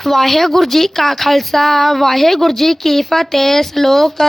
ਵਾਹਿਗੁਰੂ ਜੀ ਕਾ ਖਾਲਸਾ ਵਾਹਿਗੁਰੂ ਜੀ ਕੀ ਫਤਿਹ ਸ਼ਲੋਕ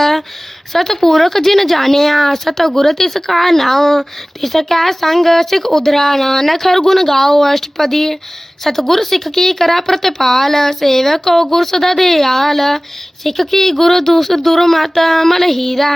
ਸਤਪੁਰਖ ਜਿਨ ਜਾਣਿਆ ਸਤਿਗੁਰ ਤਿਸ ਕਾ ਨਾਉ ਤਿਸ ਕੈ ਸੰਗ ਸਿਖ ਉਧਰਾ ਨਾਨਕ ਹਰ ਗੁਣ ਗਾਓ ਅਸ਼ਟਪਦੀ ਸਤਿਗੁਰ ਸਿੱਖ ਕੀ ਕਰਾ ਪ੍ਰਤਿਪਾਲ ਸੇਵਕ ਕੋ ਗੁਰ ਸਦਾ ਦਿਆਲ ਸਿੱਖ ਕੀ ਗੁਰ ਦੂਸ ਦੁਰਮਤ ਮਨ ਹੀਰਾ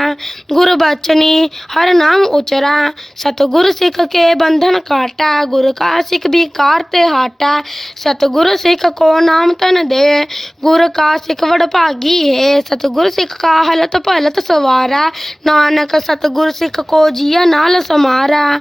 ਗੁਰ ਬਚਨੀ ਹਰ ਨਾਮ ਉਚਰਾ ਸਤਿਗੁਰ ਸਿੱਖ ਕੇ ਬੰਧਨ ਕਾਟਾ ਗੁਰ ਕਾ ਸਿੱਖ ਵਿਕਾਰ ਤੇ ਹਾਟਾ ਸਤਿਗੁਰ ਸਿੱਖ ਕੋ ਨਾਮ ਤਨ ਦੇ ਗੁਰ ਕਾ ਸਿੱਖ ਵਡ ਭਾਗੀ ਹੈ ਸਤਿਗੁਰ ਸਿੱਖ ਕਾ ਹਲਤ ਭਲਤ ਸਵਾਰਾ। ਨਾਨਕ ਸਤਿਗੁਰ ਸਿੱਖ ਕੋ ਜੀਆ ਨਾਲ ਸਮਾਰਾ।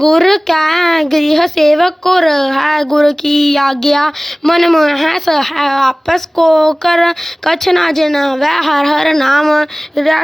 गुर का गृह सेवक को रहा गुरु की आज्ञा मन महा सहा आपस को कर कछ ना जना। वह हर हर नाम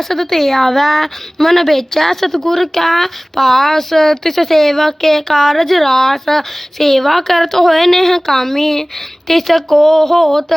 सत ते आवै। मन बेचा सतगुर का पास? तिस सेवक के कारज रास। सेवा कर तो हो नेह कामी। तिस को होत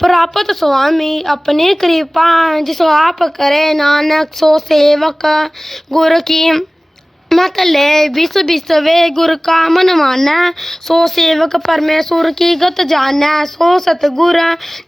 प्राप्त स्वामी। अपनी कृपा जिस आप करे नानक, सो सेवक गुरु की मत ले विश्व विश्व गुर का मन माना। सो सेवक परमेश्वर की गत जाना, सो सतगुर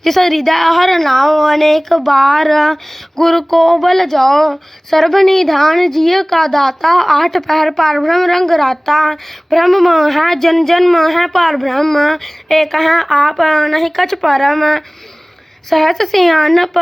जिस हृदय हर नाओ अनेक बार। गुरु को बल जाओ, सर्व निधान जिय का दाता। आठ पहर पार ब्रह्म, रंग राता। ब्रह्म है जन जन्म है पार ब्रह्म। एक है आप, नहीं कच परम। ਸਹਤ ਸਿਆਨਪ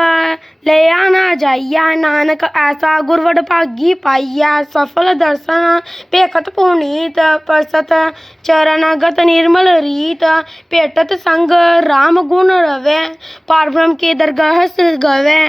ਲਿਆ ਨਾ ਜਾਈਆ, ਨਾਨਕ ਐਸਾ ਗੁਰਵਡ ਭਾਗੀ ਪਾਈਆ। ਸਫਲ ਦਰਸ਼ਨ ਭੇਖਤ ਪੁਨੀਤ, ਪਰਸਤ ਚਰਨਗਤ ਨਿਰਮਲ ਰੀਤ। ਭੇਟਤ ਸੰਗ ਰਾਮ ਗੁਣ ਰਵੇ, ਪਾਰ ਕੇ ਦਰਗਾਹ ਸ ਗਵੇ।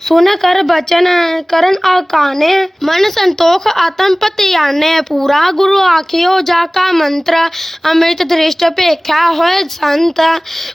सुन कर बचन करन आकाने मन संतोख आत्म पतियाने पूरा गुरु आखियो जाका मंत्र अमृत दृष्ट भेख्या होए संत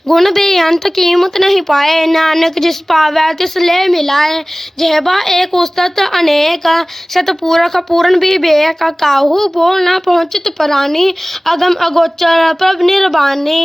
गुण बेअंत कीमत नहीं पाए नानक जिस पावै तिस ले मिलाए जेहबा एक उस्तत अनेक सतपूरख पूर्ण विवेक काहू बोल न पहुंचित प्राणी अगम अगोचर प्रभ निर्वाणी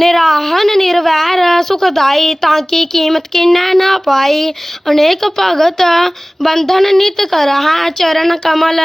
निराहन निर्वैर सुखदाई ताकि कीमत किन्नै न पाई अनेक भगत बंधन नित कर हाँ चरण कमल।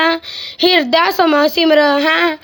हृदय सम सिमर हैं।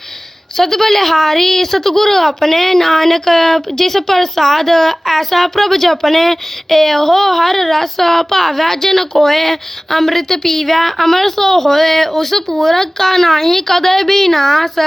सतबलिहारी सतगुरु अपने नानक, जिस प्रसाद ऐसा प्रभ जपने, एहो हर रस भाव्या जन कोय अमृत पीव्या अमर सो होए, उस पूरक का नाही कद भी नास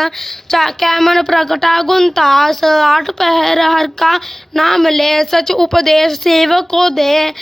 चाक्या मन प्रगटा गुणतास आठ पहर हर का नाम ले, सच उपदेश सेवक को दे।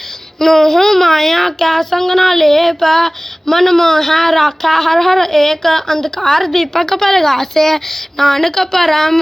मोह माया क्या संग न लेप। मन मोह राखा हर हर एक। अंधकार दीपक पर गासे। नानक परम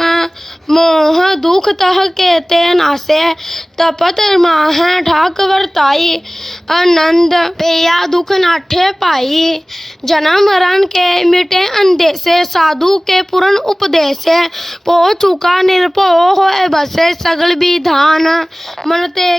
मोह दुख तह के ते नासे। तपत माह ठाक वरताई। आनंद पेया दुख नाठे पाई। जन्म मरण के मिटे अंदेसे साधु के पूर्ण उपदेसे पो चुका निरपो हो बसे। सगल विधान मन ते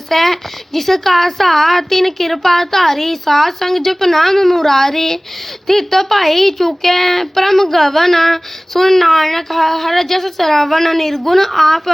से। जिस का सार तिन कृपा धारी सा संग जप नाम मुरारे। तित भाई चुके परम गवन, सुन नानक हर जस श्रवण, निर्गुण आप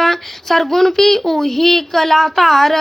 सरगुण पी कला तार।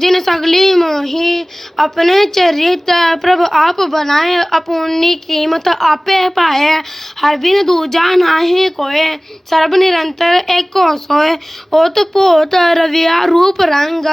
जिन सगली मोही अपने चरित प्रभ आप बनाए, अपूर्णी कीमत आपे पाए। हर बिन दूजा नाहे कोय सर्व निरंतर एक सोय ओत पोत रविया रूप रंग,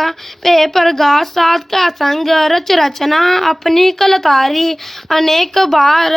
पेपर गा सा ਸਾਧ का संग रच रचना अपनी कलतारी अनेक बार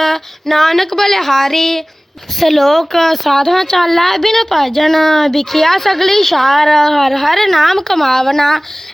नानक बलिहारी। श्लोक साधना चाला, बिन भजन बिखिया सगली शार, हर हर नाम कमावना।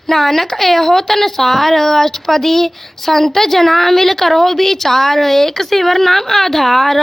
नानक एहो तन सार, अष्टपदी संत जना मिल करो विचार। एक सिवर नाम आधार,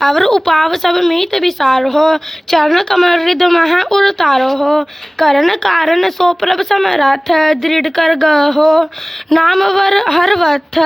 अवर उपाव सब मीत विसार। हो चरण कमल रिद महा उतार हो करण कारण सोप्रभ समरथ, दृढ़ कर गहो। नाम वर हर वथ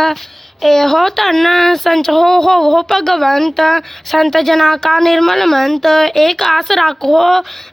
एहो धन संच हो भगवंत संत जना का निर्मल मंत, एक आस रखो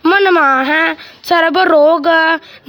मन माह। सर्व रोग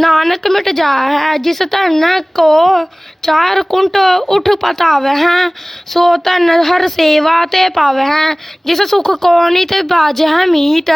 नानक मिट जा है जिस धन को चार कुंट उठ पताव है सो तन हर सेवा ते पाव है जिस सुख को नित बाज है मीत।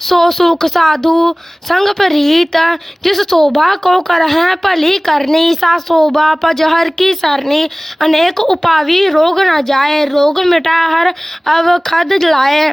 सो सुख साधु संग प्रीत, जिस शोभा को कर है भली करनी, सा शोभा पज हर की सरनी। अनेक उप पावी रोग न जाए रोग मिटा हर अवखद लाए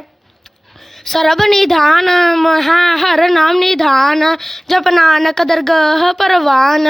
सर्व निधान महा हर नाम निधान जप नानक दरगह परवान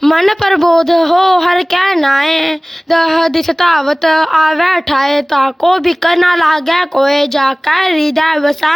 मन प्रबोध हो हर कै नाए दह दिशतावत आवे ठाए ताको बिक न लागे कोय जा कह हृदय वसा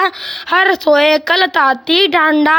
हर सोए कल ताती डांडा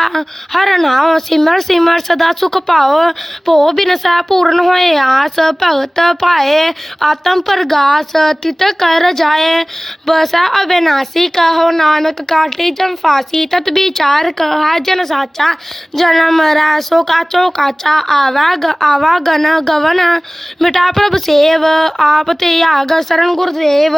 हर नाओ सिमर सिमर सदा सुख पाओ पो बिन स पूर्ण होए आस भगत पाए आत्म प्रगास तित कर जाए बसा अविनाशी कहो नानक काटी जम फांसी तत विचार कहा जन साचा जन्म रा सो काचो काचा आवा राग आवागन, गवन मिठाप्रभ सेव, आप ते याग शरण गुरुदेव।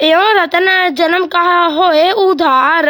एवं रतन जन्म कहा होए उधार।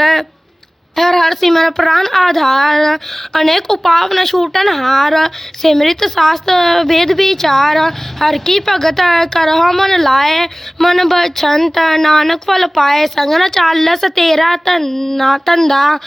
हर हर सिमर प्राण आधार, अनेक उपाव न छूटन हार। सिमृत शास्त्र वेद विचार, हर की भगत करह मन लाए। मन बछंत, नानक फल पाए, संगन चालस तेरा तन्ना तंदा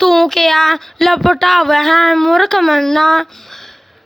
तू क्या लपटा वह मूर्ख मन्ना?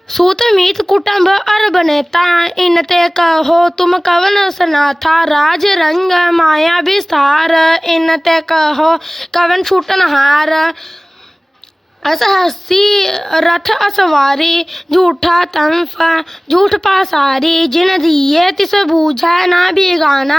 सूत मीत कुटुंब अरब नेता इन ते कहो तुम कवन सनाथा राज रंग माया विस्तार इन ते कहो कवन छूटनहार अस हसी रथ असवारी, झूठा तंफ, झूठ पासारी, जिन दिए तिस बूझै ना बेगाना,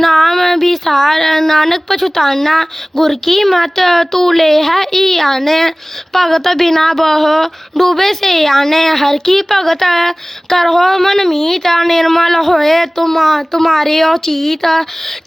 नाम बिसार, नानक पछुताना, गुर की मत तू ले है ई आने, भगत बिना बह, डूबे से आने, हर की भगत करहो मन मीत, निर्मल होए तुम, तुम्हारे औचीत,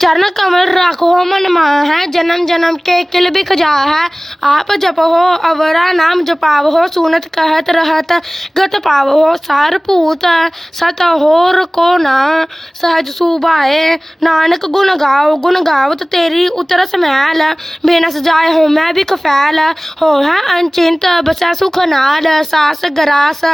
चरण कमल राखो मन है जन्म जन्म के किल बिख जा है आप जपो अवरा नाम जपावहो, सुनत कहत रहत, गत पावहो, सार भूत सत होर को ना। सहज सुभाए, नानक गुण गाओ, गुण गावत तेरी उतरस मैल बेनस जाए हो मैं भी कफैल हो है अनचिंत, बसै सुख नाल। सास गरास,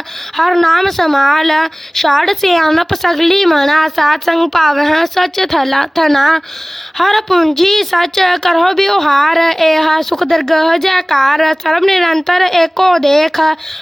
हर नाम समाल। छाड़ सियानप सगली मना। सात संग पावह सच थला, थना। हर पूंजी सच करो व्यवहार। एह सुख दरगह जयकार। सर्व निरंतर एको देख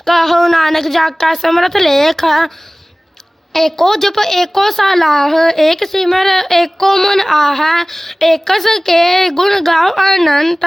कहो नानक जाका समरथ लेख एको जप एको सलाह, एक सिमर, एको मन आह, एकस के गुण गाओ अनंत।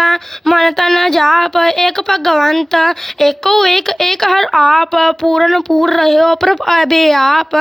मन तन जाप, एक भगवंत, एको एक एक हर आप। पूरन पूर रहो प्रभ अभे आप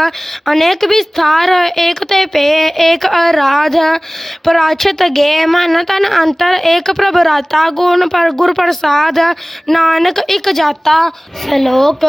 अनेक विस्तार, एक ते पे, एक आराध पराक्षत गे, मन तन अंतर, एक प्रभ राता। गुण पर गुर प्रसाद, नानक इक जाता। श्लोक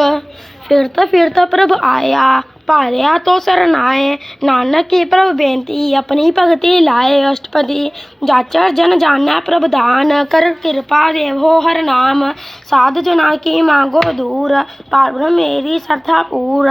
फिरता फिरता प्रभ आया। ਭਾਰਿਆ ਤੋ ਸਰਨਾਏ ਨਾਨਕ ਕੀ ਪ੍ਰਭ ਬੇਨਤੀ, ਆਪਣੀ ਭਗਤੀ ਲਾਏ ਅਸ਼ਟਪਦੀ। ਜਾਚਰ ਜਨ ਜਾਣੈ ਪ੍ਰਭ ਦਾਨ, ਕਰ ਕਿਰਪਾ ਦੇਵੋ ਹਰ ਨਾਮ। ਸਾਧ ਜਨਾ ਕੀ ਮੰਗੋ ਦੂਰ ਪਾਰ ਮੇਰੀ ਸਰਥਾ ਪੂਰ।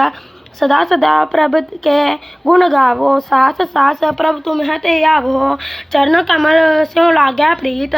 सदा सदा प्रभु के गुण गावो, सास सास प्रभु तुम ते आवो चरण कमल से लाग्या प्रीत,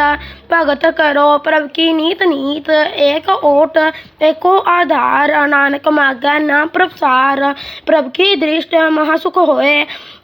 भगत करो प्रभु की नीत नीत। एक ओट, एको आधार, नानक मागा न प्रसार। प्रभु की दृष्ट महासुख होए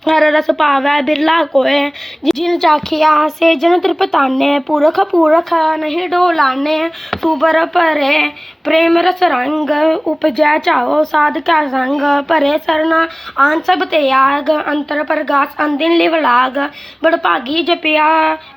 हर रस पावे बिरला कोए जिन चाखिया से जन त्रिपताने पुरख पुरख नहीं डोलाने सुबर भरे प्रेम रस रंग उपजय चाहो साध का संग भरे सरना आन सब त्याग अंतर प्रगास अंदिन लिवलाग बड़भागी जपिया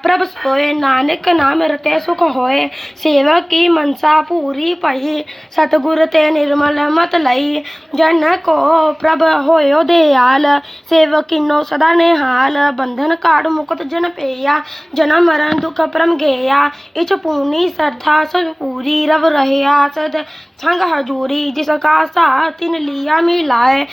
प्रभ सोए नानक नाम रते सुख होए सेवक की मनसा पूरी पई सतगुर ते निर्मल मत लई जन को प्रभ होयो दयाल सेवकी किन्नो सदा निहाल बंधन काट मुकत जन पेया जन्म मरण दुख परम गया इच पूनी श्रद्धा सब पूरी रव रहया सद संग हजूरी जिसका सा तिन लिया मिलाए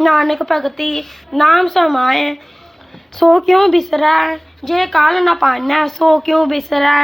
नानक भगती नाम समाये सो क्यों बिसरा ਜੇ काल न पाना सो क्यों बिसरै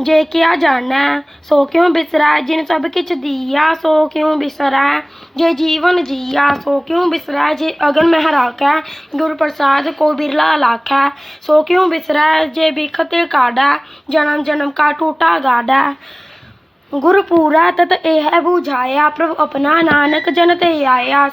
जे क्या जानै सो क्यों बिसरै जिन सब किछ दिया सो क्यों बिसरै जे जीवन जिया सो क्यों बिसरै जे अगन में हराकै गुर प्रसाद को बिरला लाखै सो क्यों बिसरै जे बिखत काढ़ै जन्म जन्म का टूटा गाढ़ै ਗੁਰ ਪੂਰਾ ਤਤ ਇਹ ਬੁਝਾਇਆ ਪ੍ਰਭ ਆਪਣਾ ਨਾਨਕ ਜਨ ਤੇ ਆਇਆ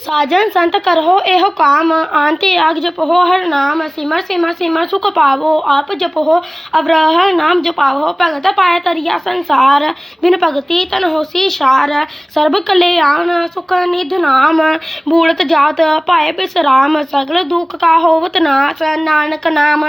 ਸਾਜਨ ਸੰਤ ਕਰੋ ਇਹੋ ਕਾਮ ਆਂਤੇ ਆਗ ਜਪੋ ਹਰ ਨਾਮ ਸਿਮਰ ਸਿਮਰ ਸਿਮਰ ਸੁਖ ਪਾਵੋ ਆਪ ਜਪੋ ਅਵਰਹ ਨਾਮ ਜਪਾਵੋ ਭਗਤ ਪਾਏ ਤਰੀਆ ਸੰਸਾਰ ਬਿਨ ਭਗਤੀ ਤਨ ਹੋਸੀ ਸ਼ਾਰ ਸਰਬ ਕਲਿਆਣ ਸੁਖ ਨਿਧ ਨਾਮ ਬੂੜਤ ਜਾਤ ਪਾਏ ਬਿਸਰਾਮ ਸਗਲ ਦੁਖ ਕਾ ਹੋਵਤ ਨਾਸ ਨਾਨਕ ਨਾਮ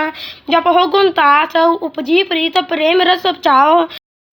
ਜਪੋ ਗੁਣਤਾਸ ਉਪਜੀ ਪ੍ਰੀਤ ਪ੍ਰੇਮ ਰਸ ਚਾਓ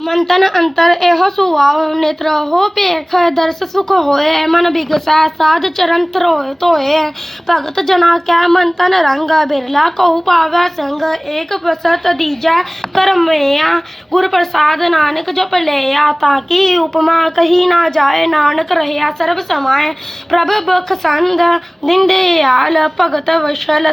ਮੰਤਨ ਅੰਤਰ ਇਹੋ ਸੁਆਉ ਨੇਤਰ ਹੋ ਭੇਖ ਦਰਸ ਸੁਖ ਹੋਏ ਮਨ ਬਿਗਸਾ ਸਾਧ ਚਰਨ ਧਰੋਏ ਧੋਏ ਭਗਤ ਜਨਾ ਕੈ ਮੰਤਨ ਰੰਗ ਬਿਰਲਾ ਕਉ ਪਾਵੈ ਸੰਗ ਏਕ ਬਸਤ ਦੀਜੈ ਕਰਮਿਆ ਗੁਰ ਪ੍ਰਸਾਦ ਨਾਨਕ ਜਪ ਲਿਆ ਤਾਂ ਕੀ ਉਪਮਾ ਕਹੀ ਨਾ ਜਾਏ ਨਾਨਕ ਰਹਿਆ ਸਰਬ ਸਮਾਏ ਪ੍ਰਭ ਬਖ ਸੰਦ ਦਿਨ ਦਿਆਲ ਭਗਤ ਵਸ਼ਲ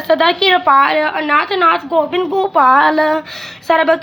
ਸਦਾ ਕਿਰਪਾਲ ਅਨਾਥ ਨਾਥ ਗੋਬਿੰਦ ਗੋਪਾਲ ਸਰਬ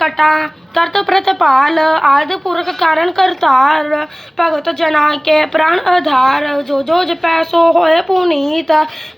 ਤਰਤ ਪ੍ਰਤਪਾਲ, ਆਦਿ ਪੁਰਖ ਕਾਰਨ ਕਰਤਾਰ। ਭਗਤ ਜਨਾ ਕੇ ਪ੍ਰਾਣ ਆਧਾਰ, ਜੋ ਜੋ ਜਪੈ ਸੋ ਹੋਏ ਪੁਨੀਤ।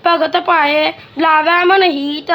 ਭਗਤ ਪਾਏ ਲਾਵੈ ਮਨ ਹੀਤ।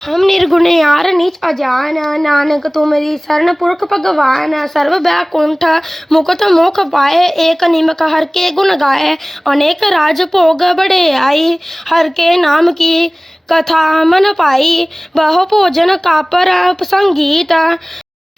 ਹਮ ਨਿਰਗੁਣ ਯਾਰ ਨੀਚ ਅਜਾਨ। ਨਾਨਕ ਤੂੰ ਮੇਰੀ ਸਰਨ ਪੁਰਖ ਭਗਵਾਨ। ਸਰਬ ਬੈਕੁੰਠ ਮੁਕਤ ਮੋਖ ਪਾਏ। ਏਕ ਨਿਮਕ ਹਰ ਕੇ ਗੁਣ ਗਾਏ। ਅਨੇਕ ਰਾਜ ਭੋਗ ਬੜੇ ਆਈ ਹਰ ਕੇ ਨਾਮ ਕੀ ਕਥਾ ਮਨ ਪਾਈ। ਬਹੁ ਭੋਜਨ ਕਾਪਰ ਸੰਗੀਤ।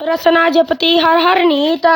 ਰਸਨਾ ਜਪਤੀ ਹਰ ਹਰ ਨੀਤ,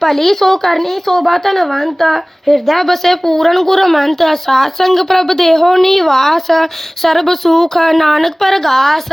ਭਲੀ ਸੋ ਕਰਨੀ ਸੋਭਾ ਧਨਵੰਤ ਹਿਰਦੈ ਬਸੇ ਪੂਰਨ ਗੁਰਮੰਤ, ਸਾਧ ਸੰਗ ਪ੍ਰਭ ਦੇਹੋ ਨਿਵਾਸ ਸਰਬ ਸੁਖ ਨਾਨਕ ਪਰਗਾਸ।